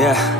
yeah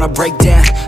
wanna break down.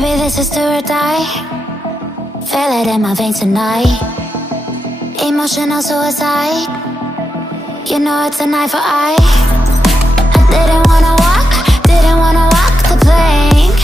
Baby, this is do or die. Feel it in my veins tonight. Emotional suicide. You know it's an eye for eye. I didn't wanna walk, didn't wanna walk the plank.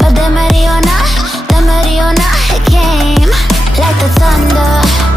But the Mariona, the Mariona, came like the thunder.